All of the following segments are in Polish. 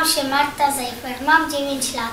Nazywam się Marta Zejfer, mam 9 lat.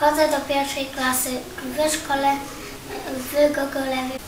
Chodzę do pierwszej klasy w szkole w Gogolewie.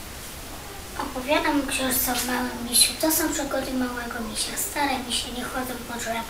Opowiadam książce o małym misiu. To są przygody małego misia. Stare misie nie chodzą po drzewach.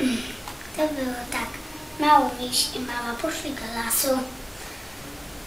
To było tak. Mały miś i mama poszli do lasu.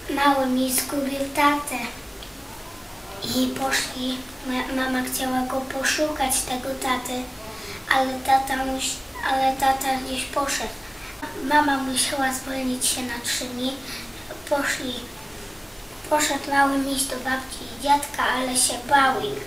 Mały miś zgubił tatę. I poszli, ma- mama chciała go poszukać, tego taty, ale tata, muś, ale tata gdzieś poszedł. Mama musiała zwolnić się na trzy dni. Poszli, poszedł mały miś do babci i dziadka, ale się bał ich.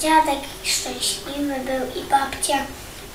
Dziadek szczęśliwy był i babcia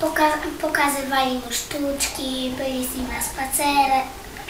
poka- pokazywali mu sztuczki, byli z nim na spacerze,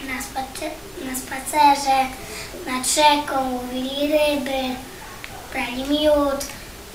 na, spacer- na spacerze, nad rzeką, łowili ryby, brali miód.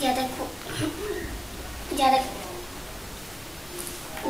Dziadek, dziadek,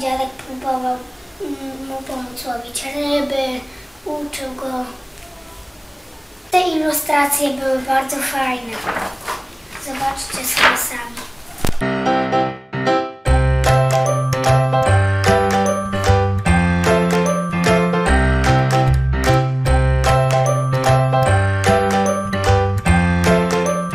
dziadek próbował mm, mu pomóc łowić ryby, uczył go. Te ilustracje były bardzo fajne. Zobaczcie sobie sami.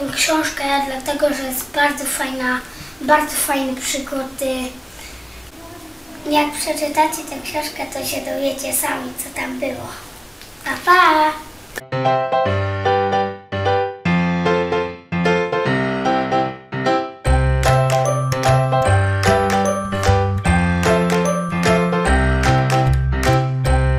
Tą książkę, dlatego że jest bardzo fajna, bardzo fajne przygody. Jak przeczytacie tę książkę, to się dowiecie sami, co tam było. Pa, pa!